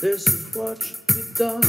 This is what should be done.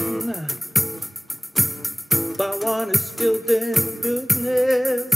By one who's skilled in goodness,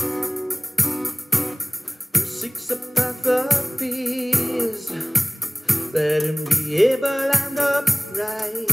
who seeks the path of peace. Let him be able and upright,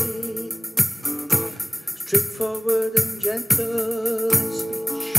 straightforward and gentle in speech,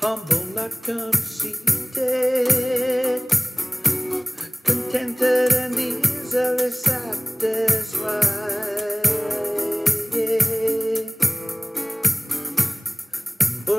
humble, not conceited,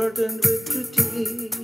Burdened with duties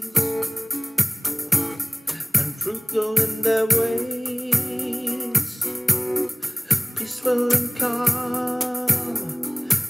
and frugal in their ways, peaceful and calm,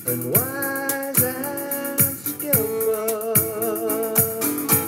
and wise and skillful,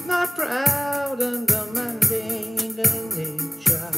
not proud and demanding in nature.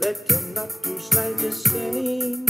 Let them not do slight disdain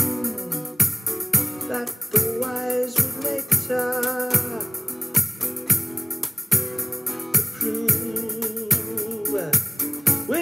that the wise would later approve.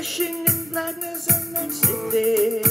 Wishing in gladness and immensity,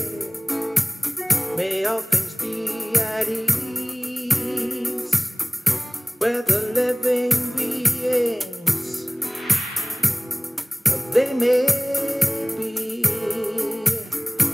may all things be at ease, where the living beings they may be,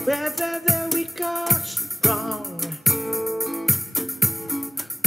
whether they're weak or strong,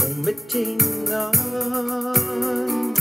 omitting none.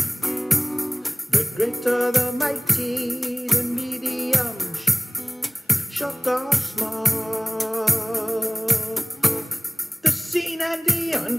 The great or the mighty,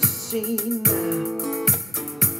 unseen,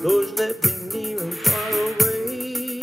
those living near and far away,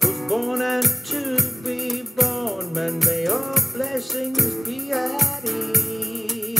those born and to be born, man, may all blessings be at ease.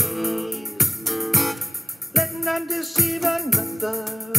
Let none deceive another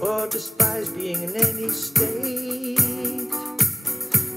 or despise being in any state.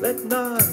Let none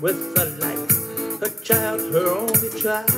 with a life, her child, her only child.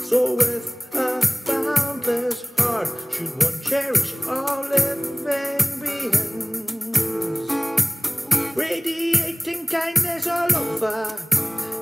So with a boundless heart should one cherish all living beings, radiating kindness all over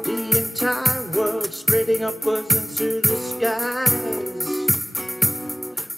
the entire world, spreading upwards into the skies,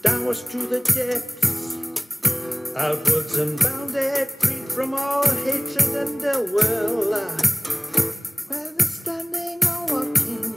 downwards to the depths, outwards and bounded, freed from all hatred and ill will. Whether standing or walking,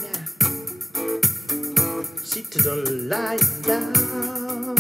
seated or lying down.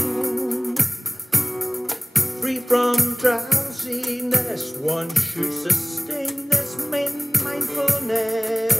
Free from drowsiness, one should sustain this main mindfulness.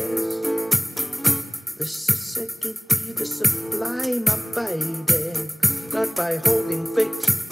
This is said to be the sublime abiding, not by holding fixed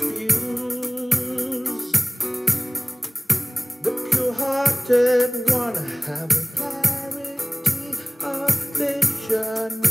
clarity of vision,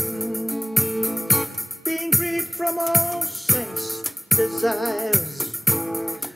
being freed from all sense desires,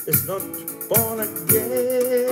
is not born again.